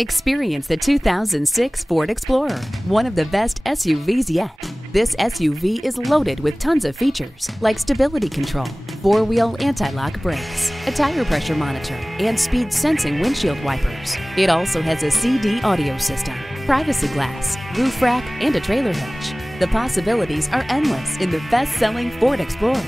Experience the 2006 Ford Explorer, one of the best SUVs yet. This SUV is loaded with tons of features like stability control, four-wheel anti-lock brakes, a tire pressure monitor, and speed sensing windshield wipers. It also has a CD audio system, privacy glass, roof rack, and a trailer hitch. The possibilities are endless in the best-selling Ford Explorer.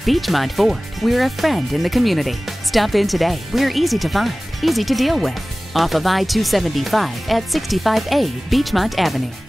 Beechmont Ford, we're a friend in the community. Stop in today. We're easy to find, easy to deal with. Off of I 275 at 65A Beechmont Avenue.